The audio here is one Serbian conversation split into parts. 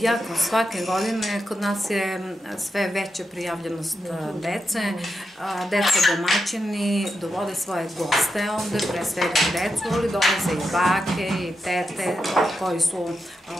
Jako, svake godine kod nas je sve veća prijavljenost dece. Deca domaćini dovode svoje goste ovde, pre svega decu, ali dolaze i bake i tete koji su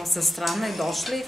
sa strane došli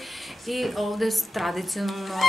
i ovde tradicionalno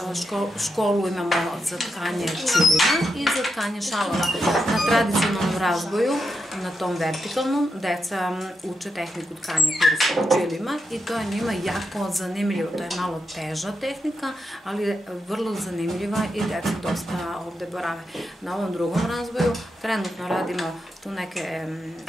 učimo školu imamo za tkanje čilina i za tkanje šalova. Na tradicionalnom razboju, na tom vertikalnom, deca uče tehniku tkanja pirskog čilima i to je njima jako zanimljivo. To je malo teža tehnika, ali vrlo zanimljiva i deca dosta ovde borave. Na ovom drugom razvoju trenutno radimo tu neke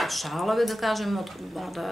šalove, da kažem, od,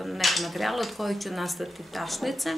neke materijale od kojih će nastati tašnice.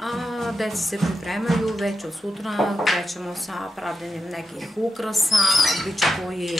A, deca se pripremaju, već od sutra krećemo sa pravljenjem nekih ukrasa, bit će tu i e,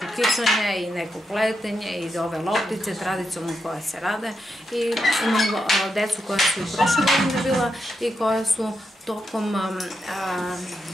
kukičanje i neko pletenje i ove loptice tradicionalno koje se rade i imamo decu koja su i prošle godine bila i koja su tokom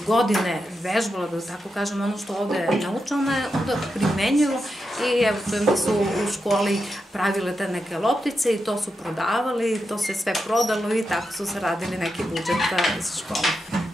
godine vežbala, da tako kažem, ono što ovde naučeno je, onda primenjuju i evo čujem da su u školi pravile te neke loptice i to su prodavali, to se sve prodalo i tako su se radili neki budžet iz škole.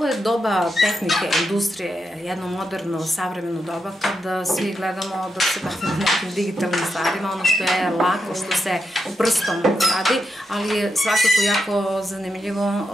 Ovo je doba tehnike, industrije, jedno moderno, savremeno doba kada svi gledamo da se bavimo nekim digitalnim stvarima, ono što je lako, što se prstom radi, ali je svakako jako zanimljivo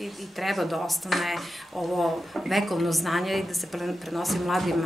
i, i treba da ostane ovo vekovno znanje i da se prenosi mladim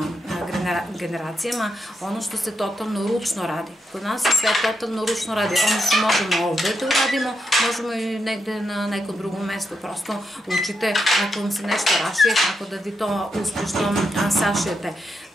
generacijama, ono što se totalno ručno radi. Kod nas se sve totalno ručno radi. Ono što možemo ovde da uradimo, možemo i negde na nekom drugom mestu. Prosto učite ako vam se nešto rašije, kako da vi to uspešno sašijete.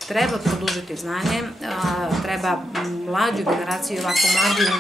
Treba produžiti znanje, treba mlađu generaciju, ovako mladim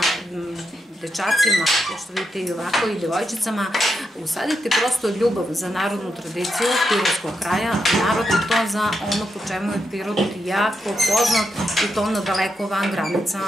dečacima, što vidite i ovako, i devojčicama, usaditi prosto ljubav za narodnu tradiciju Pirotskog kraja, narod je to za ono po čemu je Pirot jako poznat i to na daleko van granica,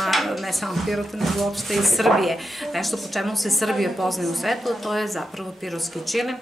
ne samo Pirota, nego uopšte i Srbije. Nešto po čemu se Srbije poznaje u svetu, to je zapravo Pirotski čilim,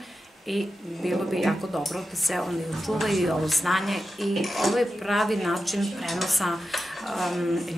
i bilo bi jako dobro da se oni učuvaju i ovo znanje i ovo je pravi način prenosa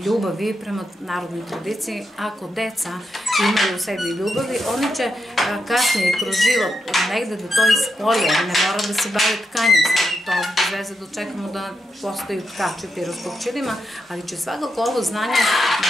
ljubavi prema narodnoj tradiciji. Ako deca imaju u sebi ljubavi, oni će uh, kasnije kroz život negde da to ispolije, ne mora da se bave tkanjem, sad to bez veze da čekamo da postaju tkači piroskog čilima, ali će svakako ovo znanje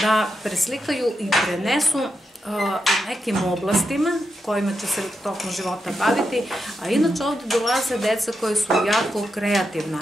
da preslikaju i prenesu u nekim oblastima kojima će se tokom života baviti, a inače ovde dolaze deca koje su jako kreativna,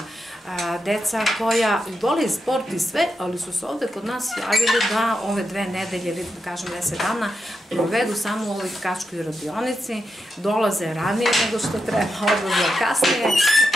deca koja vole sport i sve, ali su se ovde kod nas javili da ove dve nedelje, da kažem deset dana, provedu samo u ovoj kačkoj radionici, dolaze ranije nego što treba, odlaze kasnije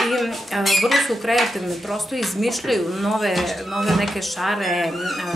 i vrlo su kreativne, prosto izmišljaju nove, nove neke šare,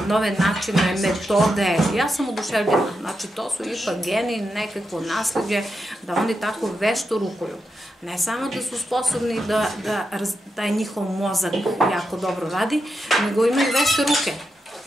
nove načine, metode. Ja sam oduševljena, znači to su ipak geni, nekako nasledđe, da oni tako vešto rukuju. Ne samo da su sposobni da, da taj njihov mozak jako dobro radi, nego imaju vešte ruke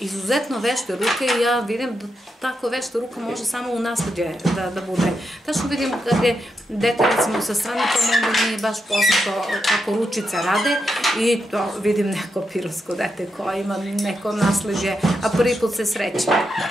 izuzetno vešte ruke i ja vidim da tako vešta ruka može samo u nasledđe da, da bude. Tačno vidim kad je dete recimo sa strane, to možda nije baš poznato kako ručice rade i to vidim neko pirosko dete koje ima neko nasledđe, a prvi put se sreće.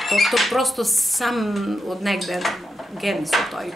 To, to prosto sam od negde geni su to i